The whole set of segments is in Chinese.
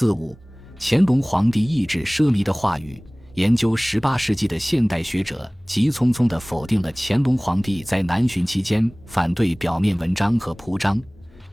四五，乾隆皇帝意志奢靡的话语。研究十八世纪的现代学者急匆匆地否定了乾隆皇帝在南巡期间反对表面文章和铺张，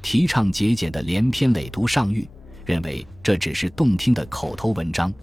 提倡节俭的连篇累牍上谕，认为这只是动听的口头文章。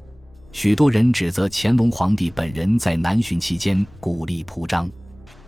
许多人指责乾隆皇帝本人在南巡期间鼓励铺张，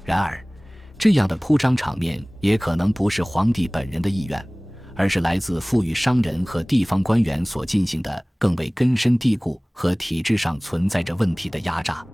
然而，这样的铺张场面也可能不是皇帝本人的意愿。而是来自富裕商人和地方官员所进行的更为根深蒂固和体制上存在着问题的压榨。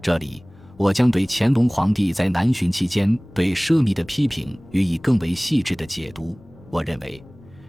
这里，我将对乾隆皇帝在南巡期间对奢靡的批评予以更为细致的解读。我认为，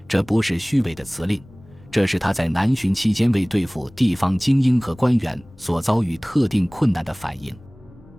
这不是虚伪的辞令，这是他在南巡期间为对付地方精英和官员所遭遇特定困难的反应。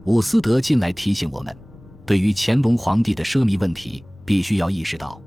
伍思德近来提醒我们，对于乾隆皇帝的奢靡问题，必须要意识到。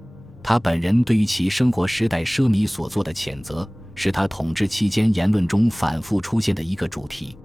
他本人对于其生活时代奢靡所做的谴责，是他统治期间言论中反复出现的一个主题。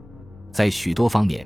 在许多方面，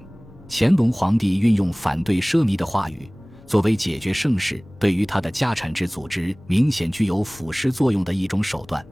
乾隆皇帝运用反对奢靡的话语，作为解决盛世对于他的家产制组织明显具有腐蚀作用的一种手段。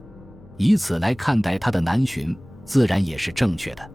以此来看待他的南巡，自然也是正确的。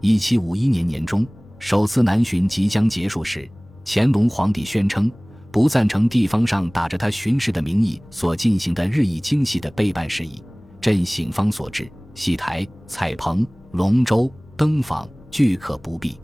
一七五一年年中，首次南巡即将结束时，乾隆皇帝宣称。不赞成地方上打着他巡视的名义所进行的日益精细的备办事宜，朕醒方所至，戏台、彩棚、龙舟、灯坊俱可不必。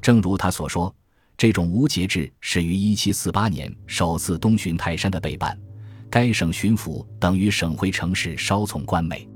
正如他所说，这种无节制始于1748年首次东巡泰山的备办，该省巡抚等于省会城市稍从官美。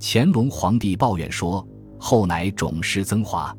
乾隆皇帝抱怨说：“后乃种师增华，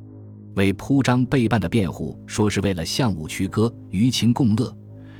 为铺张备办的辩护，说是为了向武曲歌，舆情共乐。”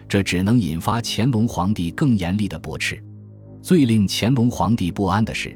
这只能引发乾隆皇帝更严厉的驳斥。最令乾隆皇帝不安的是，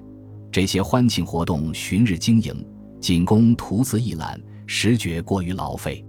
这些欢庆活动旬日经营，仅供徒资一览，实觉过于劳费，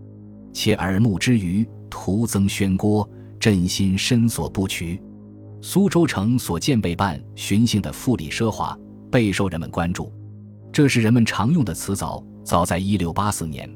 且耳目之余徒增喧聒，朕心深所不取。苏州城所建备办巡幸的富丽奢华，备受人们关注。这是人们常用的词藻，早在一六八四年。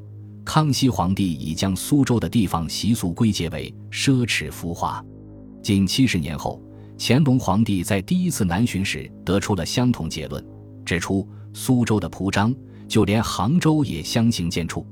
康熙皇帝已将苏州的地方习俗归结为奢侈浮华。近七十年后，乾隆皇帝在第一次南巡时得出了相同结论，指出苏州的铺张，就连杭州也相形见绌。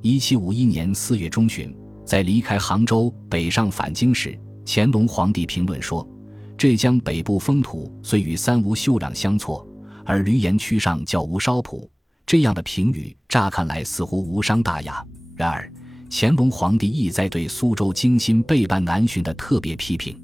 一七五一年四月中旬，在离开杭州北上返京时，乾隆皇帝评论说：“浙江北部风土虽与三吴秀壤相错，而闾阎区上较无稍朴。”这样的评语乍看来似乎无伤大雅，然而乾隆皇帝意在对苏州精心备办南巡的特别批评。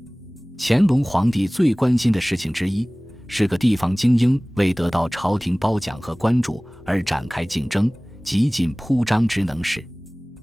乾隆皇帝最关心的事情之一，是个地方精英为得到朝廷褒奖和关注而展开竞争，极尽铺张之能事。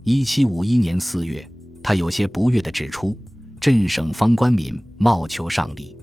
一七五一年四月，他有些不悦地指出：“镇省方官民冒求上礼。”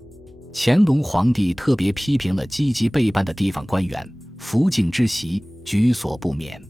乾隆皇帝特别批评了积极备办的地方官员。福晋之习，举所不免。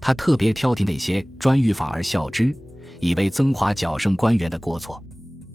他特别挑剔那些专欲法而效之，以为增华矫正官员的过错。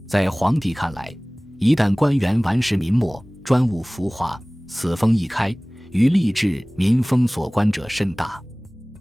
在皇帝看来，一旦官员玩世民末，专务浮华，此风一开，于吏治民风所关者甚大。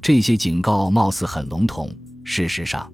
这些警告貌似很笼统，事实上，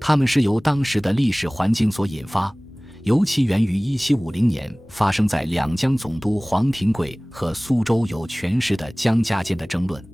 他们是由当时的历史环境所引发。尤其源于1750年发生在两江总督黄廷贵和苏州有权势的江家间的争论。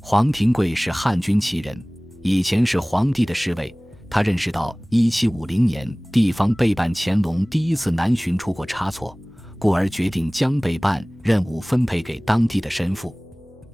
黄廷贵是汉军旗人，以前是皇帝的侍卫。他认识到1750年地方备办乾隆第一次南巡出过差错，故而决定将备办任务分配给当地的神父。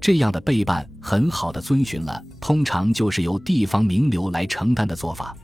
这样的备办很好的遵循了通常就是由地方名流来承担的做法，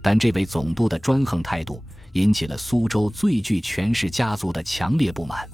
但这位总督的专横态度。引起了苏州最具权势家族的强烈不满，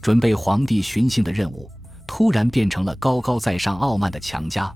准备皇帝巡幸的任务突然变成了高高在上、傲慢的强加，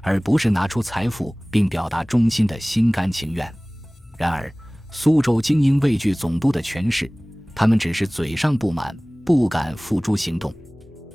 而不是拿出财富并表达忠心的心甘情愿。然而，苏州精英畏惧总督的权势，他们只是嘴上不满，不敢付诸行动；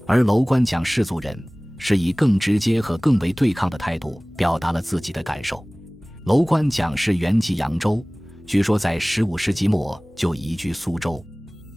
而楼观蒋氏族人是以更直接和更为对抗的态度表达了自己的感受。楼观蒋氏原籍扬州。据说在十五世纪末就移居苏州。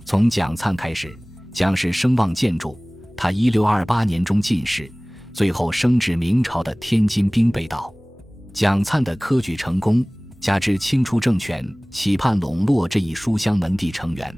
从蒋灿开始，蒋氏声望渐著。他一六二八年中进士，最后升至明朝的天津兵备道。蒋灿的科举成功，加之清初政权期盼笼络这一书香门第成员，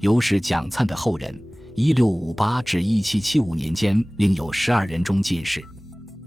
由是蒋灿的后人一六五八至一七七五年间，另有十二人中进士。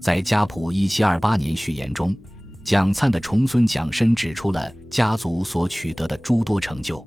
在家谱一七二八年序言中，蒋灿的重孙蒋申指出了家族所取得的诸多成就。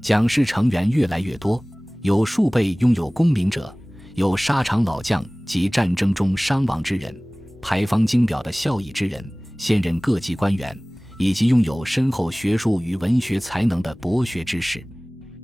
蒋氏成员越来越多，有数辈拥有功名者，有沙场老将及战争中伤亡之人，牌坊精表的孝义之人，现任各级官员，以及拥有深厚学术与文学才能的博学之士。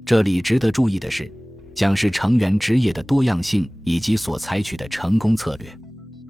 这里值得注意的是，蒋氏成员职业的多样性以及所采取的成功策略。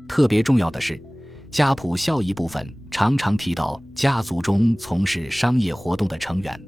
特别重要的是，家谱效益部分常常提到家族中从事商业活动的成员。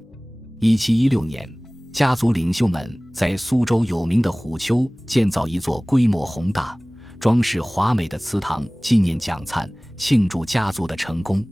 一七一六年，家族领袖们在苏州有名的虎丘建造一座规模宏大、装饰华美的祠堂，纪念蒋灿，庆祝家族的成功。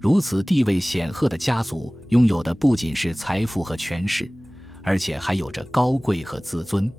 如此地位显赫的家族，拥有的不仅是财富和权势，而且还有着高贵和自尊。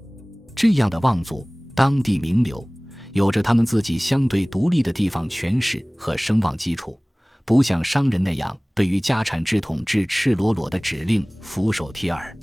这样的望族，当地名流。有着他们自己相对独立的地方权势和声望基础，不像商人那样对于家产制统治赤裸裸的指令俯首帖耳。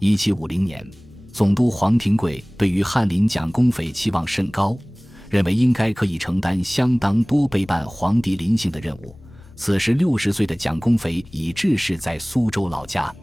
一七五零年，总督黄廷贵对于翰林蒋公斐期望甚高，认为应该可以承担相当多备办皇帝临幸的任务。此时六十岁的蒋公斐已致仕在苏州老家，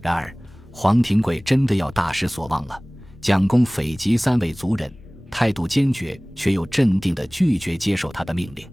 然而黄廷贵真的要大失所望了。蒋公斐及三位族人。态度坚决却又镇定地拒绝接受他的命令。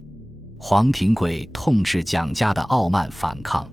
黄廷贵痛斥蒋家的傲慢反抗。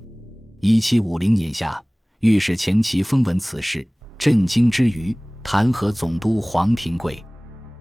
一七五零年夏，御史钱琦封闻此事，震惊之余弹劾总督黄廷贵。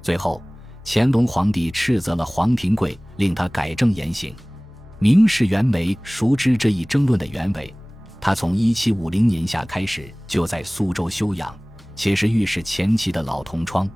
最后，乾隆皇帝斥责了黄廷贵，令他改正言行。明士袁枚熟知这一争论的原委，他从一七五零年夏开始就在苏州休养，且是御史钱琦的老同窗。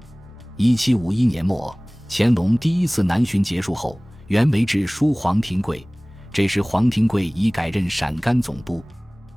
一七五一年末，乾隆第一次南巡结束后，袁枚致书黄廷贵，这时黄廷贵已改任陕甘总督。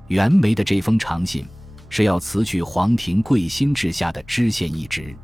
袁枚的这封长信是要辞去黄廷贵新治下的知县一职。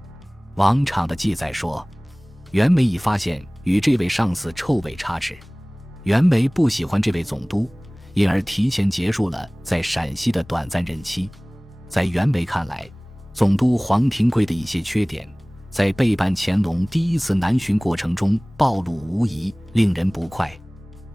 王昶的记载说，袁枚已发现与这位上司臭味差池，袁枚不喜欢这位总督，因而提前结束了在陕西的短暂任期。在袁枚看来，总督黄廷贵的一些缺点。在备办乾隆第一次南巡过程中暴露无遗，令人不快。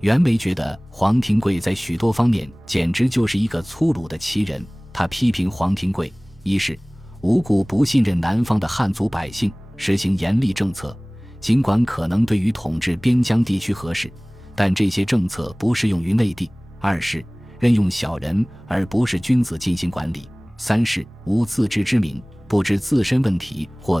袁枚觉得黄廷贵在许多方面简直就是一个粗鲁的奇人。他批评黄廷贵：一是无故不信任南方的汉族百姓，实行严厉政策，尽管可能对于统治边疆地区合适，但这些政策不适用于内地；二是任用小人而不是君子进行管理；三是无自知之明。不知自身问题或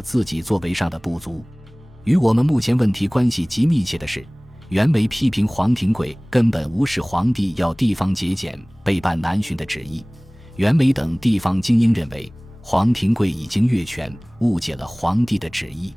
自己作为上的不足，与我们目前问题关系极密切的是，袁枚批评黄廷贵根本无视皇帝要地方节俭备办南巡的旨意。袁枚等地方精英认为黄廷贵已经越权，误解了皇帝的旨意。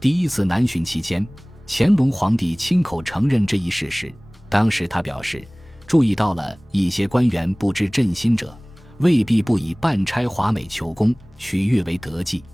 第一次南巡期间，乾隆皇帝亲口承认这一事实。当时他表示，注意到了一些官员不知朕心者。未必不以办差华美求功取悦为得计，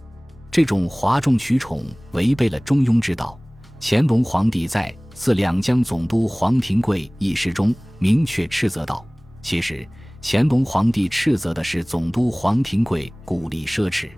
这种哗众取宠违背了中庸之道。乾隆皇帝在赐两江总督黄廷贵一诗中明确斥责道：“其实乾隆皇帝斥责的是总督黄廷贵鼓励奢侈。”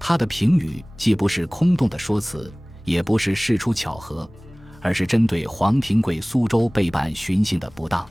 他的评语既不是空洞的说辞，也不是事出巧合，而是针对黄廷贵苏州备办巡幸的不当。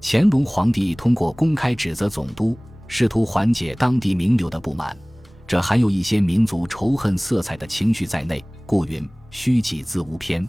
乾隆皇帝通过公开指责总督。试图缓解当地名流的不满，这含有一些民族仇恨色彩的情绪在内，故云虚己自无偏。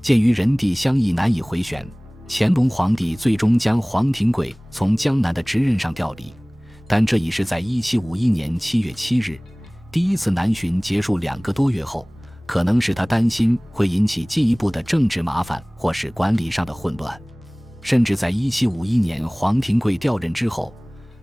鉴于人地相异难以回旋，乾隆皇帝最终将黄廷贵从江南的职任上调离，但这已是在一七五一年七月七日，第一次南巡结束两个多月后，可能是他担心会引起进一步的政治麻烦或是管理上的混乱，甚至在一七五一年黄廷贵调任之后。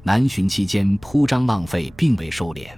南巡期间铺张浪费并未收敛，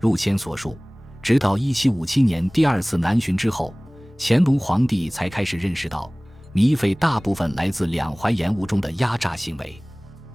入前所述，直到一七五七年第二次南巡之后，乾隆皇帝才开始认识到糜费大部分来自两淮盐务中的压榨行为。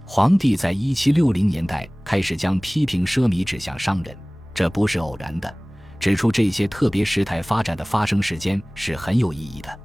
皇帝在一七六零年代开始将批评奢靡指向商人，这不是偶然的，指出这些特别事态发展的发生时间是很有意义的。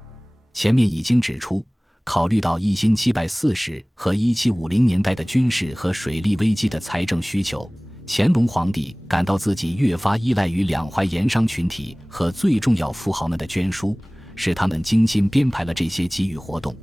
前面已经指出。考虑到一千七百四十和一七五零年代的军事和水利危机的财政需求，乾隆皇帝感到自己越发依赖于两淮盐商群体和最重要富豪们的捐书，使他们精心编排了这些给予活动。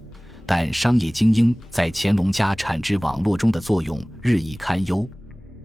但商业精英在乾隆家产值网络中的作用日益堪忧。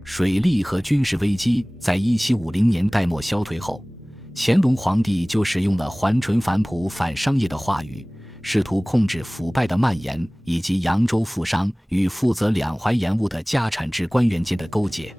水利和军事危机在一七五零年代末消退后，乾隆皇帝就使用了还淳反朴反商业的话语，试图控制腐败的蔓延以及扬州富商与负责两淮盐务的家产制官员间的勾结。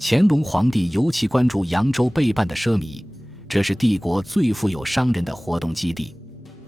乾隆皇帝尤其关注扬州备办的奢靡，这是帝国最富有商人的活动基地。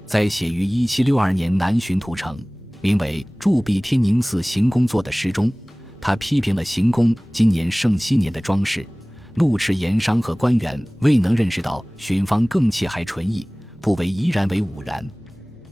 在写于一七六二年南巡屠城，名为《铸币天宁寺行宫作》的诗中，他批评了行宫今年圣熙年的装饰，怒斥盐商和官员未能认识到寻芳更气还纯意，不为怡然为吾然。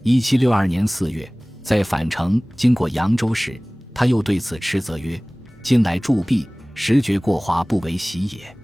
一七六二年四月，在返程经过扬州时，他又对此斥责曰：“今来铸币。”时觉过华不为喜也。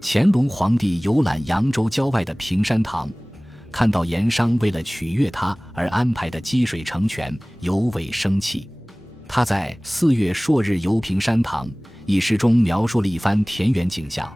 乾隆皇帝游览扬州郊外的平山堂，看到盐商为了取悦他而安排的积水成泉，尤为生气。他在四月朔日游平山堂一诗中描述了一番田园景象。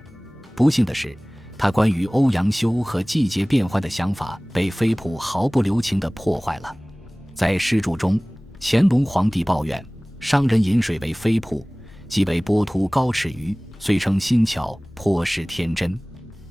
不幸的是，他关于欧阳修和季节变换的想法被飞普毫不留情地破坏了。在诗注中，乾隆皇帝抱怨商人饮水为飞瀑。即为波秃高尺鱼，虽称新巧，颇是天真。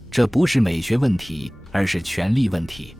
这不是美学问题，而是权力问题。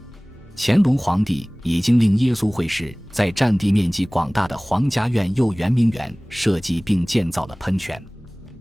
乾隆皇帝已经令耶稣会士在占地面积广大的皇家院右圆明园设计并建造了喷泉。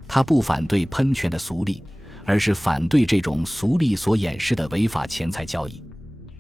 他不反对喷泉的俗利，而是反对这种俗利所掩饰的违法钱财交易。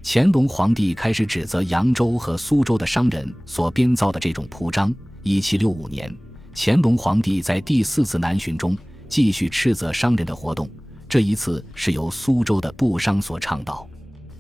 乾隆皇帝开始指责扬州和苏州的商人所编造的这种铺张。一七六五年。乾隆皇帝在第四次南巡中继续斥责商人的活动，这一次是由苏州的布商所倡导。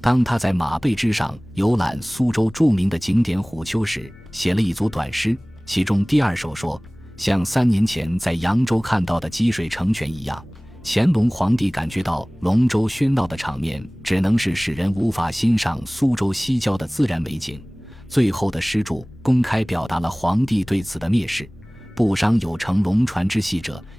当他在马背之上游览苏州著名的景点虎丘时，写了一组短诗，其中第二首说：“像三年前在扬州看到的积水成泉一样。”乾隆皇帝感觉到龙舟喧闹的场面只能是使人无法欣赏苏州西郊的自然美景。最后的诗注公开表达了皇帝对此的蔑视。不商有乘龙船之戏者，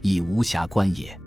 亦无暇观也。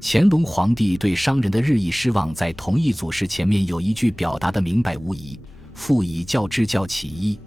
乾隆皇帝对商人的日益失望，在同一组诗前面有一句表达的明白无疑：“复以教之教起一。”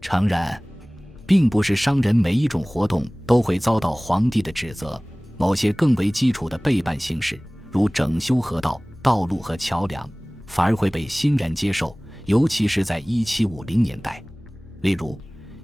诚然，并不是商人每一种活动都会遭到皇帝的指责，某些更为基础的备办形式，如整修河道、道路和桥梁，反而会被欣然接受，尤其是在一七五零年代，例如。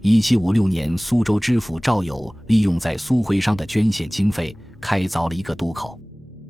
一七五六年，苏州知府赵友利用在苏徽商的捐献经费，开凿了一个渡口。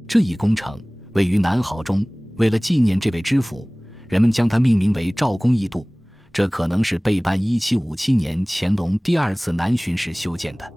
这一工程位于南濠中。为了纪念这位知府，人们将它命名为赵公义渡。这可能是备办一七五七年乾隆第二次南巡时修建的。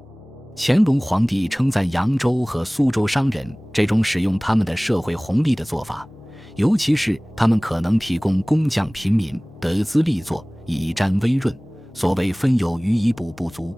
乾隆皇帝称赞扬州和苏州商人这种使用他们的社会红利的做法，尤其是他们可能提供工匠平民得资力作，以沾微润。所谓分有余以补不足，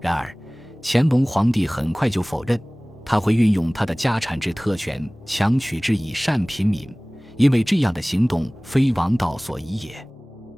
然而乾隆皇帝很快就否认他会运用他的家产制特权强取之以善平民，因为这样的行动非王道所宜也。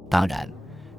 当然，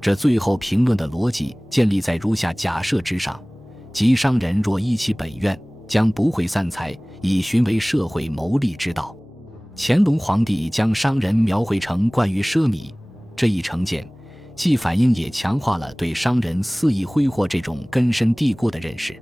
这最后评论的逻辑建立在如下假设之上：即商人若依其本愿，将不会散财，以寻为社会谋利之道。乾隆皇帝将商人描绘成惯于奢靡这一成见。既反映也强化了对商人肆意挥霍这种根深蒂固的认识。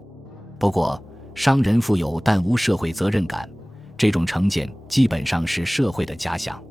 不过，商人富有但无社会责任感，这种成见基本上是社会的假想。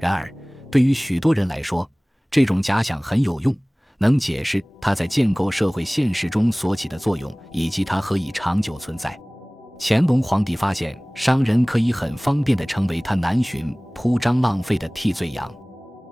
然而，对于许多人来说，这种假想很有用，能解释它在建构社会现实中所起的作用，以及它何以长久存在。乾隆皇帝发现，商人可以很方便地成为他南巡铺张浪费的替罪羊，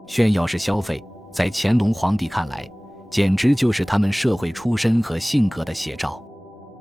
炫耀式消费。在乾隆皇帝看来，简直就是他们社会出身和性格的写照。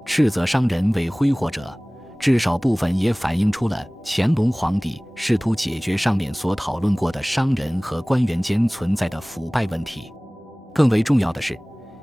斥责商人为挥霍者，至少部分也反映出了乾隆皇帝试图解决上面所讨论过的商人和官员间存在的腐败问题。更为重要的是，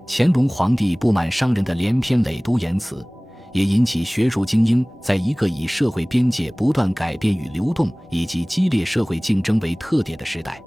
乾隆皇帝不满商人的连篇累牍言辞，也引起学术精英在一个以社会边界不断改变与流动以及激烈社会竞争为特点的时代。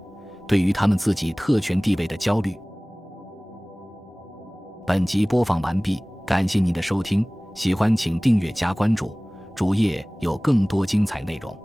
对于他们自己特权地位的焦虑。本集播放完毕，感谢您的收听，喜欢请订阅加关注，主页有更多精彩内容。